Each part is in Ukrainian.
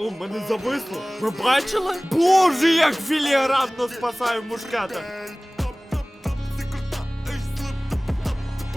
О, мене зависло. Ви бачили? Боже, як філігранно спасаю мушкета.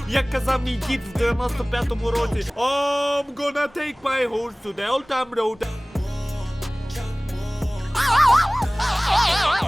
Як казав мій дід в 95-му році. I'm gonna take my horse to the old road.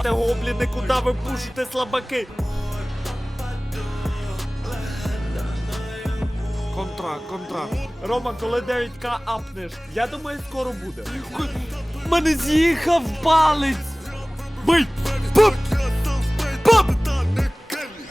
Те гобліни, куди ви пушите слабаки? Контра, контра. Рома, коли 9к апнеш, я думаю, скоро буде. Мене з'їхав палець! Бий! Пап! Пап!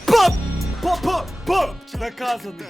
Пап! Пап! Пап! Наказаний.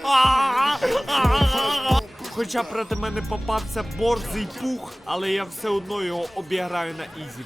Хоча проти мене попався борзий пух, але я все одно його обіграю на ізі.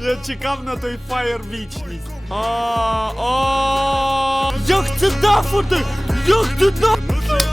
Я чекав на той фаєр вічність. Як це дафути? Як це дафути?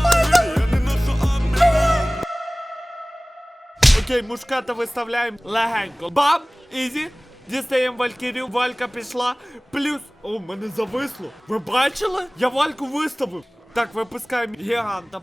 Окей, мушката виставляємо легенько. Бам! Ізі! Дістаємо Валькірію, Валька пішла. Плюс. О, мене зависло. Ви бачили? Я Вальку виставив. Так, випускаємо гіганта.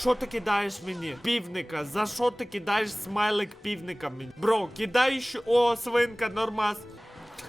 Що ти кидаєш мені? Півника. За що ти кидаєш смайлик півника мені? Бро, кидай ще. О, свинка, нормас.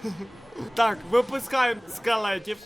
Так, випускаємо скелетів.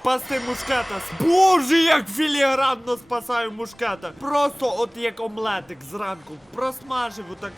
Спасти мушкета. Боже, як філігранно спасаю мушкета. Просто от як омлетик зранку. Просмажив отак.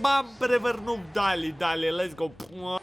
Бам, перевернув далі, далі. Let's go.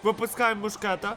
Випускаємо мушкета.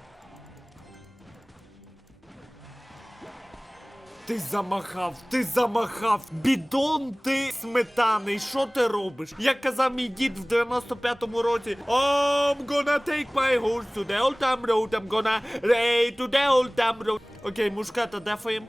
Ти замахав, ти замахав. Бідон ти сметаний. Що ти робиш? Як казав мій дід в 95-му році. I'm gonna take my horse to the old town road. I'm gonna raid to the old town road. Окей, мушкета дефаєм.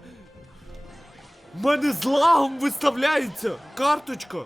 Мене з лагом виставляється карточка.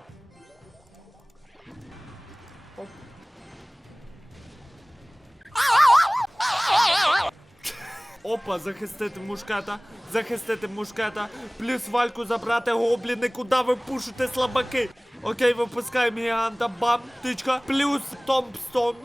Опа, захистити мушкета, захистити мушкета, плюс вальку забрати гобліни, куди ви пушите слабаки. Окей, випускаємо гіганта, бам, тичка, плюс томпстон.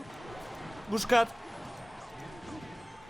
Мушкет.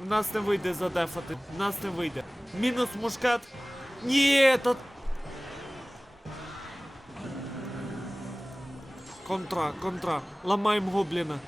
У нас не вийде задефати, у нас не вийде. Мінус мушкет. Ні, та... Контра, контра. Ламаємо гобліна.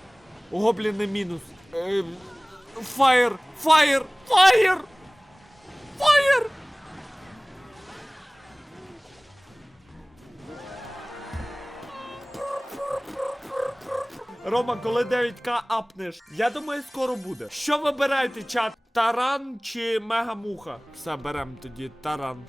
У гобліни мінус. Фаєр! Фаєр! Фаєр! Фаєр! Рома, коли 9к апнеш, я думаю, скоро буде. Що вибираєте, чат? Таран чи мегамуха? Все, берем тоді таран.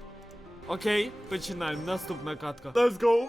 Окей, починаємо. Наступна катка. Let's go.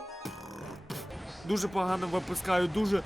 Дуже погано випускаю, дуже.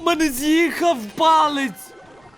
Мене з'їхав палець!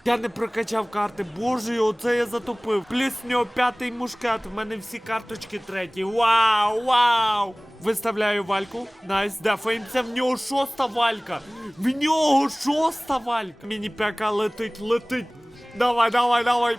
Я не прокачав карти, боже, оце я затопив. Плюс нього п'ятий мушкет, в мене всі карточки треті. Вау, вау! Виставляю вальку. Найс, дефаємося, в нього шоста валька. В нього шоста валька. Міні пека летить, летить. Давай, давай, давай.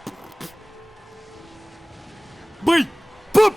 Бий! Пап!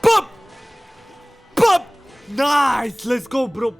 Пап! Пап! Найс! Let's go, бро!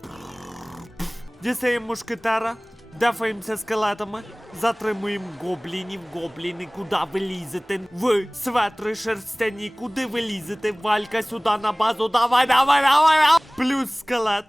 Дістаємо мушкетера, дефаємося скелетами, затримуємо гоблінів, гобліни, куди ви лізете? Ви светри шерстяні, куди ви лізете? Валька сюди на базу, давай, давай, давай, давай! Плюс скелет.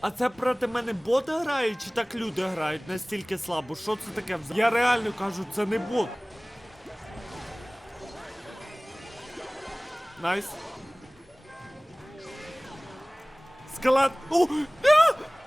А це проти мене боти грають чи так люди грають настільки слабо? Що це таке взагалі? Я реально кажу, це не бот. Найс. Скелет. О!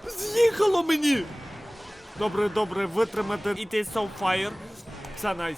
А! З'їхало мені! Добре, добре, витримати. It is so fire. Все найс.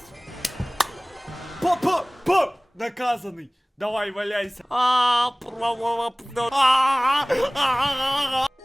Па-па! Па! Наказаний! Давай, валяйся. А,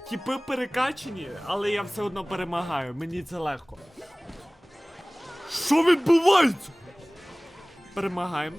Тіпи перекачені, але я все одно перемагаю. Мені це легко. Що відбувається? Перемагаємо.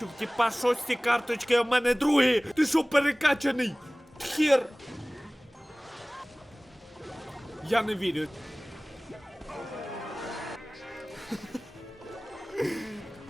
Тут типа шості карточки, а в мене другі. Ти що перекачаний? Хер. Я не вірю.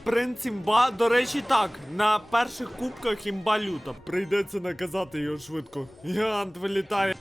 Принц імба, до речі, так. На перших кубках імба люта. Прийдеться наказати його швидко. Гігант вилітає.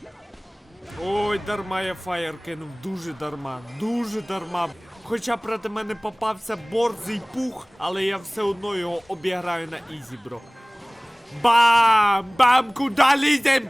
Ой, дарма я фаєр кинув. Дуже дарма. Дуже дарма. Хоча проти мене попався борзий пух, але я все одно його обіграю на ізі, бро. Бам! Бам! Куда лізем?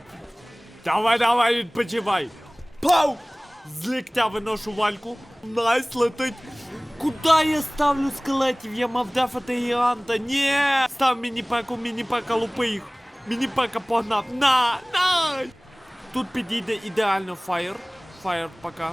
Давай, давай, відпочивай. Пау! З ліктя виношу вальку. Найс летить. Куда я ставлю скелетів? Я мав дефати гіганта. Ні! Став міні-пеку, міні-пека, лупи їх. Міні-пека погнав. На! На! Тут підійде ідеально фаєр. Фаєр пока.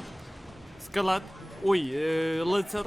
Скелет. Ой, е, лицар.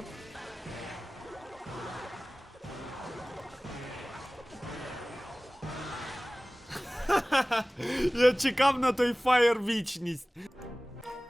Я чекав на той фаєр вічність.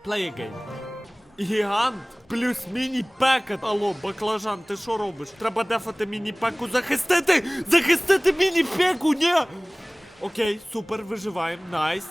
Play again. Гігант плюс міні-пека. Алло, баклажан, ти що робиш? Треба дефати міні-пеку захистити! Захистити міні-пеку, ні! Окей, супер, виживаємо, найс.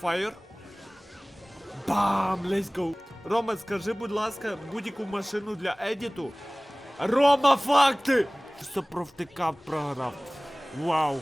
Фаєр. Бам! Let's go! Рома, скажи, будь ласка, будь-яку машину для едіту. Рома, факти! Все провтикав, програв. Вау!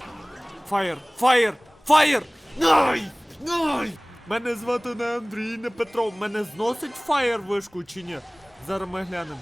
Фаєр! Фаєр! Фаєр! Най! Най! Мене звати не Андрій, не Петро. Мене зносить фаєр вишку чи ні? Зараз ми глянемо.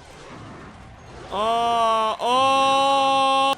А, а,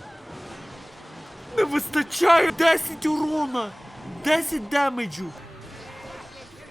Не вистачає 10 урона! 10 демеджу!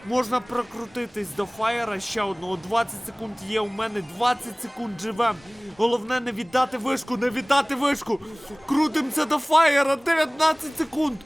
Можна прокрутитись до фаєра ще одного. 20 секунд є у мене, 20 секунд живем. Головне не віддати вишку, не віддати вишку. Крутимося до фаєра, 19 секунд.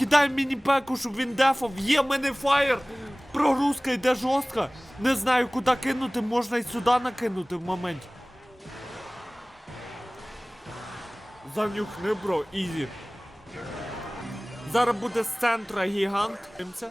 Кидай міні-пеку, щоб він дефав. Є мене фаєр. Прогрузка йде жорстка. Не знаю, куди кинути, можна і сюди накинути в моменті. Занюхни, бро, ізі. Зараз буде з центра гігант. Дивимося.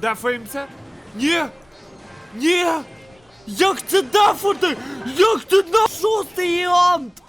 Дефаємося? Ні! Ні! Як це дефати? Як це на шостий гігант?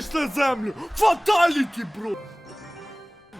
Падаєш на землю! Фаталіті, бро!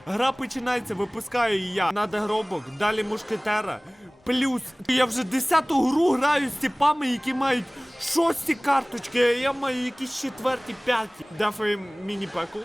Гра починається, випускаю її я на дегробок, далі мушкетера. Плюс я вже десяту гру граю з типами, які мають шості карточки, а я маю якісь четверті, п'яті. Дефаємо міні-пеку.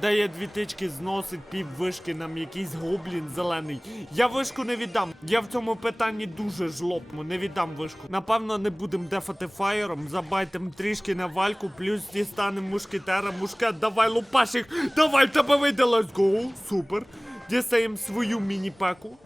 Дає дві тички, зносить пів вишки нам якийсь гоблін зелений. Я вишку не віддам. Я в цьому питанні дуже жлобну, не віддам вишку. Напевно, не будемо дефати фаєром, забайтем трішки на вальку, плюс дістанемо мушкетера. Мушкет, давай лупаш! Давай тебе вийде, let's go! Супер. Дістаємо свою міні-пеку.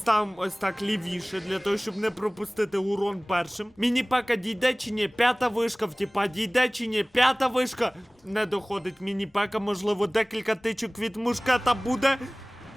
Ставимо ось так лівіше, для того, щоб не пропустити урон першим. Міні-пека дійде чи ні? П'ята вишка в тіпа дійде чи ні? П'ята вишка. Не доходить міні-пека, можливо, декілька тичок від мушкета буде.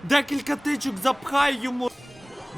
Декілька тичок запхай йому.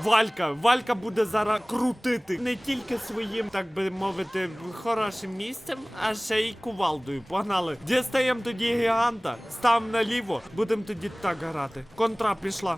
Валька, Валька буде зараз крутити не тільки своїм, так би мовити, хорошим місцем, а ще й кувалдою. Погнали. Дістаємо тоді гіганта, ставимо наліво, будемо тоді так грати. Контра пішла.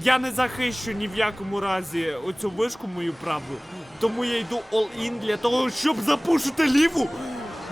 Я не захищу ні в якому разі оцю вишку мою правду. Тому я йду all-in для того, щоб запушити ліву.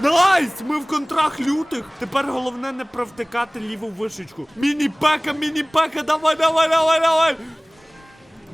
Найс! Ми в контрах лютих. Тепер головне не провтикати ліву вишечку. Міні-пека, міні-пека, давай, давай, давай, давай!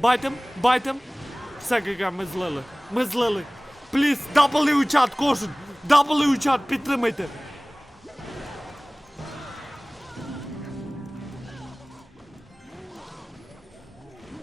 Байтем, байтем. Все, ГГ, ми злили. Ми злили. Пліс, дабли у чат, кожен. Дабли у чат, підтримайте.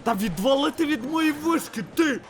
Та відвалити від моєї вишки, ти!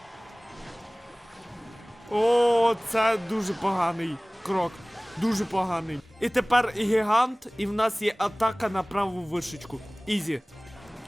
О, це дуже поганий крок. Дуже поганий. І тепер гігант, і в нас є атака на праву вишечку. Ізі.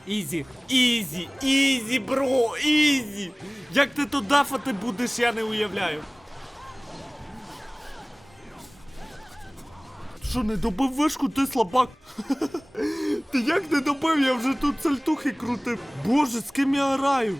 Ізі. Ізі. Ізі, бро, ізі. Як ти тут дафати будеш, я не уявляю. Що, не добив вишку, ти слабак? Ти як не добив, я вже тут сальтухи крутив. Боже, з ким я граю?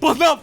Погнав!